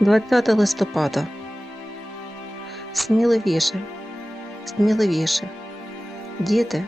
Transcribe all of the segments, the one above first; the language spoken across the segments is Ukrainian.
20 листопада. Сміливіше, сміливіше. Діти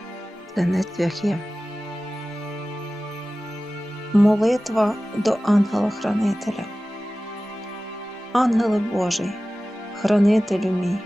це не цвяхи. Молитва до ангела-хранителя. Ангеле Божий, хранителю мій,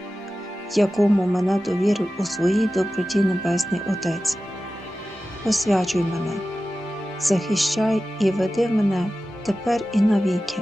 якому мене довірив у своїй доброті Небесний Отець. Освячуй мене, захищай і веди мене тепер і навіки.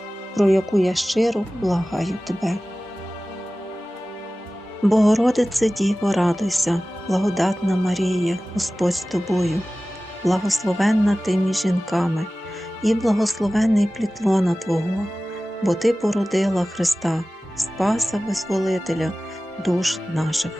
про яку я щиро благаю тебе. Богородице Діво, радуйся, благодатна Марія, Господь з тобою, благословенна ти між жінками, і благословенний плітлона Твого, бо Ти породила Христа, Спаса Визволителя душ наших.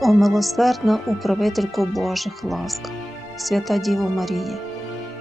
О милосердна управителько Божих ласк, свята Діво Марія,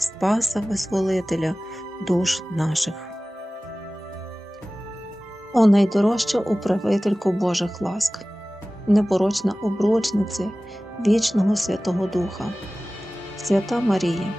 Спаса Визволителя душ наших. О найдорожча управителько Божих ласк, непорочна обручниця вічного Святого Духа, Свята Марія,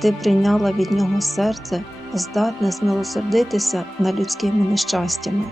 Ти прийняла від Нього серце, здатне змилосердитися над людськими нещастями,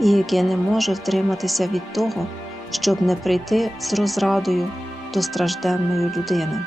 і яке не може втриматися від того, щоб не прийти з розрадою до стражденної людини.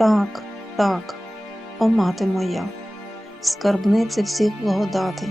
Так, так, о мати моя скарбниця всіх благодатей,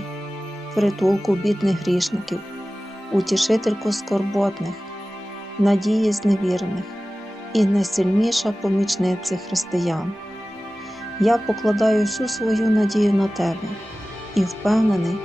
притулку бідних грішників, утішительку скорботних, надії зневірених і найсильніша помічниця християн. Я покладаю всю свою надію на тебе і впевнений,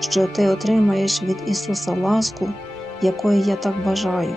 що ти отримаєш від Ісуса ласку, якої я так бажаю,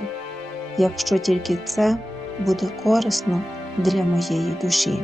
якщо тільки це буде корисно для моєї душі.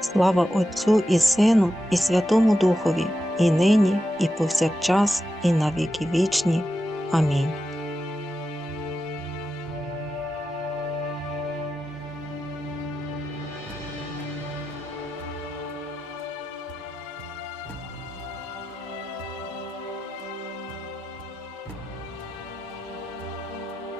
Слава Отцю і Сину, і Святому Духові, і нині, і повсякчас, і на віки вічні. Амінь.